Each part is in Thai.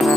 เรื่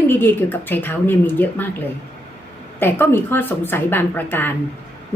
องดีๆเกี่ยวกับชัยเท้าเนี่ยมีเยอะมากเลย แต่ก็มีข้อสงสัยบางประการ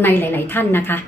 ในหลาย ๆ ท่านนะคะ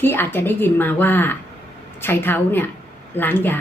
ที่อาจจะได้ยินมาว่าชัยเท้าเนี่ยล้างยา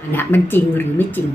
อันนะมันจริงหรือไม่จริง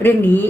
เรื่องนี้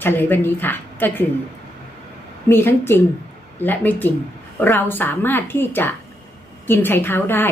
เฉลยวันนี้ค่ะ ก็คือ มีทั้งจริงและไม่จริง เราสามารถที่จะกินชัยเท้าได้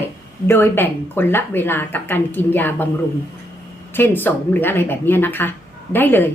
โดยแบ่งคนละเวลากับการกินยาบำรุง เช่นโสมหรืออะไรแบบนี้นะคะ ได้เลย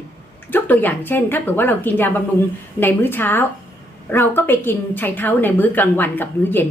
ยกตัวอย่างเช่น ถ้าเผื่อว่าเรากินยาบำรุงในมื้อเช้า เราก็ไปกินชัยเท้าในมื้อกลางวันกับมื้อเย็น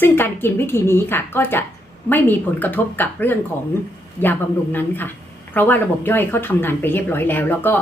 ซึ่งการกินวิธีนี้ค่ะ ก็จะไม่มีผลกระทบกับเรื่องของยาบำรุงนั้นค่ะ เพราะว่าระบบย่อยเขาทำงานไปเรียบร้อยแล้ว แล้วก็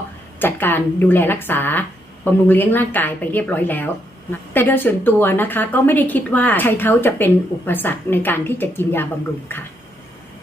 จัดการดูแลรักษาบำรุงเลี้ยงร่างกายไปเรียบร้อยแล้ว นะแต่โดยส่วนตัวนะคะก็ไม่ได้คิดว่าชัยเท้าจะเป็นอุปสรรคในการที่จะกินยาบำรุงค่ะ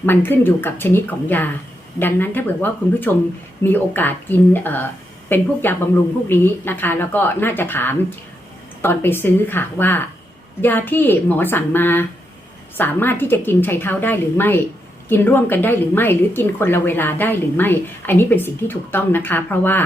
มันขึ้นอยู่กับชนิดของยา ดังนั้นถ้าเผื่อว่าคุณผู้ชมมีโอกาสกินเเป็นพวกยาบำรุงพวกนี้นะคะ แล้วก็น่าจะถามตอนไปซื้อค่ะว่า ยาที่หมอสั่งมา สามารถที่จะกินชัยเท้าได้หรือไม่กินร่วมกันได้หรือไม่ หรือกินคนละเวลาได้หรือไม่ อันนี้เป็นสิ่งที่ถูกต้องนะคะ เพราะว่า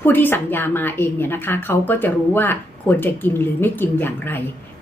ผู้ที่สั่งยามาเองเนี่ยนะคะเขาก็จะรู้ว่าควรจะกินหรือไม่กินอย่างไร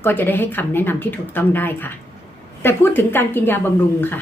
ก็จะได้ให้คำแนะนำที่ถูกต้องได้ค่ะ แต่พูดถึงการกินยาบำรุงค่ะ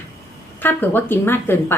ถ้าเผื่อว่ากินมากเกินไป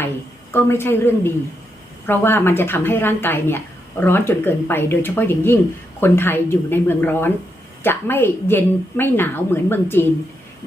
ก็ไม่ใช่เรื่องดี เพราะว่ามันจะทำให้ร่างกายเนี่ยร้อนจนเกินไป โดยเฉพาะอย่างยิ่งคนไทยอยู่ในเมืองร้อน จะไม่เย็นไม่หนาวเหมือนเมืองจีน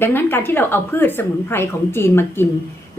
ดังนั้นการที่เราเอาพืชสมุนไพรของจีนมากิน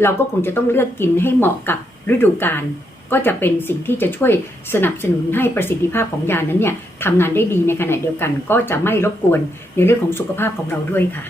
เราก็คงจะต้องเลือกกินให้เหมาะกับฤดูกาล ก็จะเป็นสิ่งที่จะช่วยสนับสนุนให้ประสิทธิภาพของยานั้นเนี่ยทำงานได้ดีในขณะเดียวกัน ก็จะไม่รบกวนในเรื่องของสุขภาพของเราด้วยค่ะ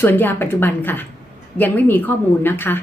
ส่วนยาปัจจุบันค่ะ ยังไม่มีข้อมูลนะคะ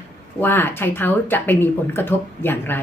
ว่าชัยเท้าจะไปมีผลกระทบอย่างไร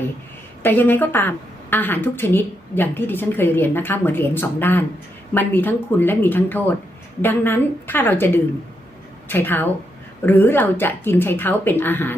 แต่ยังไงก็ตามอาหารทุกชนิดอย่างที่ดิฉันเคยเรียนนะคะ เหมือนเหรียญสองด้าน มันมีทั้งคุณและมีทั้งโทษ ดังนั้นถ้าเราจะดื่มชัยเท้า หรือเราจะกินชัยเท้าเป็นอาหาร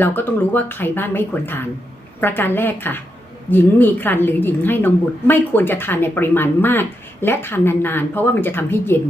เราก็ต้องรู้ว่าใครบ้างไม่ควรทาน ประการแรกค่ะ หญิงมีครรภ์หรือหญิงให้นมบุตร ไม่ควรจะทานในปริมาณมาก และทานนานๆ เพราะว่ามันจะทำให้เย็น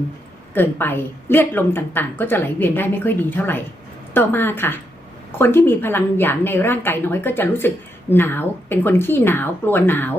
เกินไปเลือดลมต่างๆ ก็จะไหลเวียนได้ไม่ค่อยดีเท่าไหร่ ต่อมาค่ะ คนที่มีพลังหยางในร่างกายน้อยก็จะรู้สึกหนาวเป็นคนขี้หนาวกลัวหนาว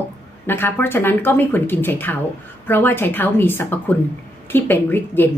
นะคะ เพราะฉะนั้นก็ไม่ควรกินไชเท้า เพราะว่าไชเท้ามีสรรพคุณที่เป็นฤทธิ์เย็น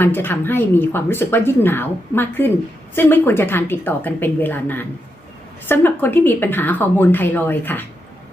มันจะทำให้มีความรู้สึกว่ายิ่งหนาวมากขึ้น ซึ่งไม่ควรจะทานติดต่อกันเป็นเวลานาน สำหรับคนที่มีปัญหาฮอร์โมนไทรอยค่ะ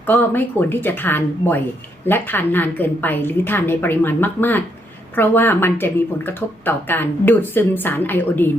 ก็ไม่ควรที่จะทานบ่อย และทานนานเกินไป หรือทานในปริมาณมาก ๆ เพราะว่ามันจะมีผลกระทบต่อการดูดซึมสารไอโอดีน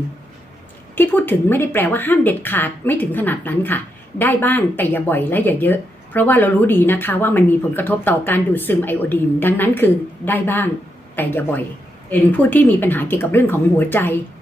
ที่พูดถึงไม่ได้แปลว่าห้ามเด็ดขาดไม่ถึงขนาดนั้นค่ะ ได้บ้างแต่อย่าบ่อยและอย่าเยอะ เพราะว่าเรารู้ดีนะคะว่ามันมีผลกระทบต่อการดูดซึมไอโอดีน ดังนั้นคือได้บ้าง แต่อย่าบ่อย เป็นผู้ที่มีปัญหาเกี่ยวกับเรื่องของหัวใจ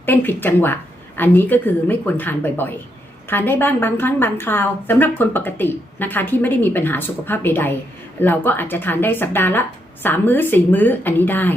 เต้นผิดจังหวะ อันนี้ก็คือไม่ควรทานบ่อยๆ ทานได้บ้างบางครั้งบางคราวสำหรับคนปกตินะคะที่ไม่ได้มีปัญหาสุขภาพใด ๆ เราก็อาจจะทานได้สัปดาห์ละ 3 มื้อ 4 มื้ออันนี้ได้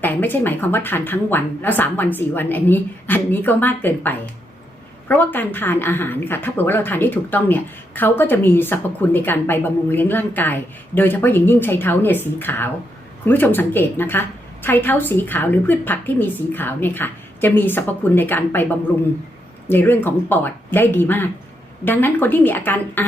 แต่ไม่ใช่หมายความว่าทานทั้งวันแล้ว 3 วัน 4 วันอันนี้ อันนี้ก็มากเกินไป เพราะว่าการทานอาหารค่ะถ้าเผื่อว่าเราทานได้ถูกต้องเนี่ยเขาก็จะมีสรรพคุณในการไปบำรุงเลี้ยงร่างกาย โดยเฉพาะอย่างยิ่งชัยเท้าเนี่ยสีขาว คุณผู้ชมสังเกตนะคะชัยเท้าสีขาวหรือพืชผักที่มีสีขาวเนี่ยค่ะจะมีสรรพคุณในการไปบำรุง ในเรื่องของปอดได้ดีมาก ดังนั้นคนที่มีอาการไอ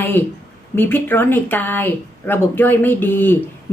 มีพิษร้อนในกาย ระบบย่อยไม่ดี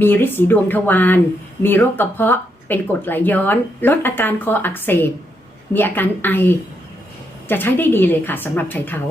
มีฤทธิ์สีดวงทวารมีโรคกระเพาะ เป็นกรดไหลย้อน ลดอาการคออักเสบมีอาการไอ จะใช้ได้ดีเลยค่ะสำหรับชัยเท้า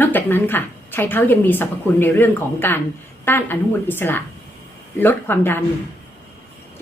นอกจากนั้นค่ะชัยเท้ายังมีสรรพคุณในเรื่องของการต้านอนุมูลอิสระ ลดความดัน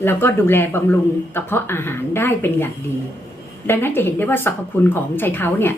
แล้วก็ดูแลบำรุงกระเพาะอาหารได้เป็นอย่างดี ดังนั้นจะเห็นได้ว่าสรรพคุณของชัยเท้าเนี่ย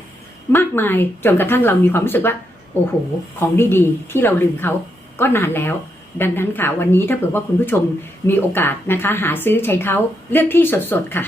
มากมายจนกระทั่งเรามีความรู้สึกว่า โอ้โห ของดีๆ ที่เราลืมเขาก็นานแล้ว ดังนั้นค่ะ วันนี้ถ้าเผื่อว่าคุณผู้ชมมีโอกาสนะคะ หาซื้อชัยเท้าเลือกที่สดๆค่ะ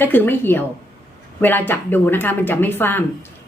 ก็คือไม่เหี่ยว เวลาจับดูนะคะ มันจะไม่ฟ้าม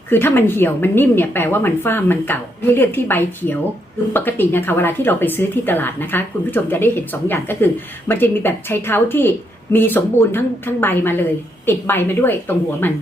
คือถ้ามันเหี่ยวมันนิ่มเนี่ยแปลว่ามันฟ้ามมันเก่า ให้เลือกที่ใบเขียวคือปกตินะคะเวลาที่เราไปซื้อที่ตลาดนะคะ คุณผู้ชมจะได้เห็นสองอย่างก็คือ มันจะมีแบบชัยเท้าที่มีสมบูรณ์ทั้งทั้งใบมาเลย ติดใบมาด้วยตรงหัวมัน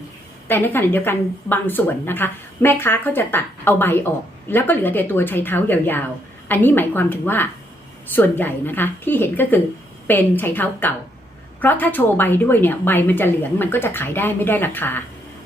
แต่ในขณะเดียวกันบางส่วนนะคะ แม่ค้าเขาจะตัดเอาใบออก แล้วก็เหลือแต่ตัวชัยเท้ายาวๆ อันนี้หมายความถึงว่าส่วนใหญ่นะคะที่เห็นก็คือเป็นชัยเท้าเก่า เพราะถ้าโชว์ใบด้วยเนี่ยใบมันจะเหลืองมันก็จะขายได้ไม่ได้ราคา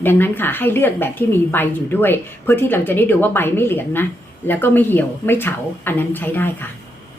ดังนั้นค่ะให้เลือกแบบที่มีใบอยู่ด้วย เพื่อที่เราจะได้ดูว่าใบไม่เหลืองนะแล้วก็ไม่เหี่ยวไม่เฉาอันนั้นใช้ได้ค่ะ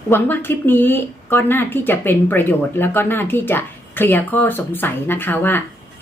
หวังว่าคลิปนี้ก็น่าที่จะเป็นประโยชน์ แล้วก็น่าที่จะเคลียร์ข้อสงสัยนะคะว่า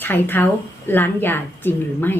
ใช้เท้าล้างยาจริงหรือไม่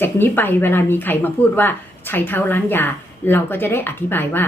จากนี้ไปเวลามีใครมาพูดว่าใช้เท้าล้างยา เราก็จะได้อธิบายว่า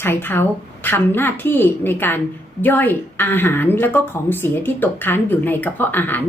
ใช้เท้าทำหน้าที่ในการย่อยอาหารแล้วก็ของเสียที่ตกค้างอยู่ในกระเพาะอาหาร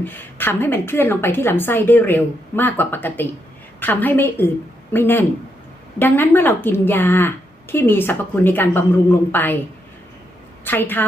ทำให้มันเคลื่อนลงไปที่ลำไส้ได้เร็วมากกว่าปกติทำให้ไม่อืดไม่แน่น ดังนั้นเมื่อเรากินยาที่มีสรรพคุณในการบำรุงลงไปใช้เท้า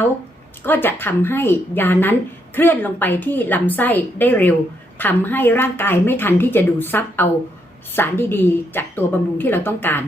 ก็จะทำให้ยานั้นเคลื่อนลงไปที่ลำไส้ได้เร็วทำให้ร่างกายไม่ทันที่จะดูดซับเอาสารดีๆ จากตัวบำรุงที่เราต้องการ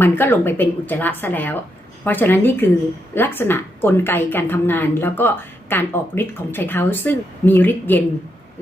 มันก็ลงไปเป็นอุจจาระซะแล้ว เพราะฉะนั้นนี่คือลักษณะกลไกการทำงาน แล้วก็การออกฤทธิ์ของไชเท้าซึ่งมีฤทธิ์เย็น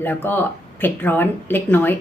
แล้วก็เผ็ดร้อนเล็กน้อย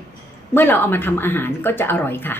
เมื่อเราเอามาทำอาหารก็จะอร่อยค่ะ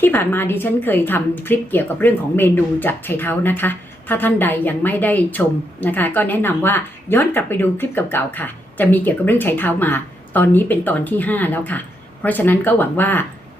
ที่ผ่านมาดิฉันเคยทำคลิปเกี่ยวกับเรื่องของเมนูจากไชเท้านะคะ ถ้าท่านใดยังไม่ได้ชมนะคะ ก็แนะนำว่าย้อนกลับไปดูคลิปเก่าๆค่ะ จะมีเกี่ยวกับเรื่องไชเท้ามา ตอนนี้เป็นตอนที่ 5 แล้วค่ะ เพราะฉะนั้นก็หวังว่า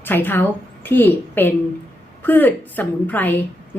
ไชเท้าที่เป็นพืชสมุนไพร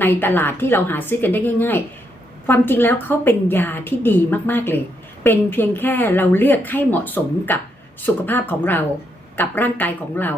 ในตลาดที่เราหาซื้อกันได้ง่าย ๆ ความจริงแล้วเขาเป็นยาที่ดีมากๆเลย เป็นเพียงแค่เราเลือกให้เหมาะสมกับสุขภาพของเรา กับร่างกายของเรา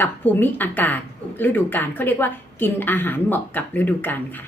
กับภูมิอากาศฤดูกาลเขาเรียกว่ากินอาหารเหมาะกับฤดูกาลค่ะ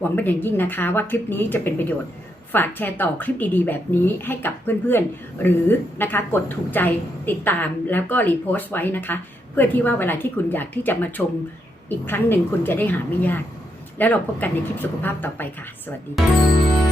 หวังเป็นอย่างยิ่งนะคะ ว่าคลิปนี้จะเป็นประโยชน์ฝากแชร์ต่อคลิปดีๆ แบบนี้ให้กับเพื่อนๆ หรือนะคะกดถูกใจติดตามแล้วก็รีโพสต์ไว้นะคะ เพื่อที่ว่าเวลาที่คุณอยากที่จะมาชมอีกครั้งหนึ่งคุณจะได้หาไม่ยาก แล้วเราพบกันในคลิปสุขภาพต่อไปค่ะ สวัสดีค่ะ